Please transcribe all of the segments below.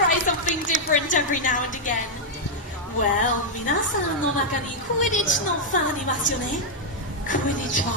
nice to try something different every now and again. Well, 皆さんの中にクイディッチのファンいますよねクイディッチは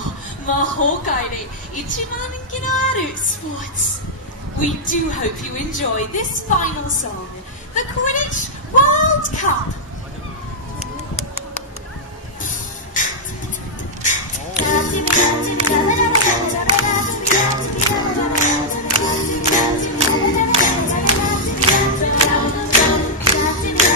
魔法界で一番人気のあるスポーツ。We do hope you enjoy this final song, the Quidditch World Cup.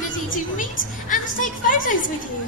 opportunity to meet and take photos with you.